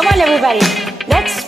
Come on, everybody. Let's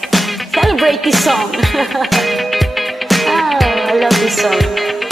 celebrate this song. oh, I love this song.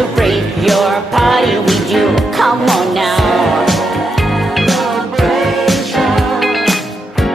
celebrate your party with you. Come on now.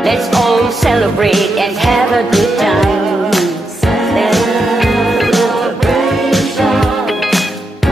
Let's all celebrate and have a good time.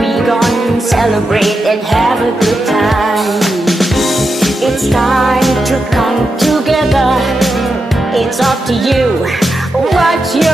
We gonna celebrate and have a good time. It's time to come together. It's up to you. What's your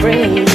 afraid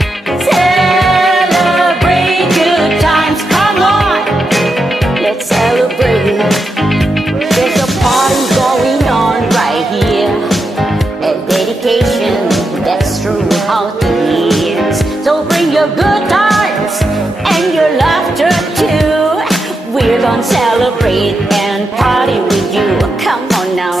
celebrate and party with you. Come on now.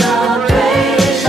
Celebration.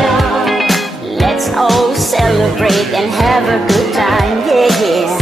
Let's all celebrate and have a good time. Yeah, yeah.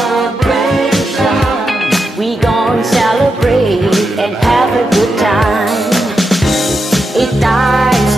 Celebration. We gon' celebrate and have a good time.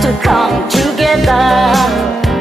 To come together.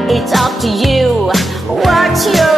It's up to you. What's your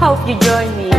Hope you join me.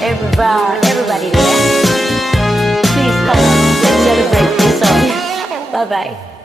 Everybody, everybody there. Please come on, let's celebrate this song. Bye bye.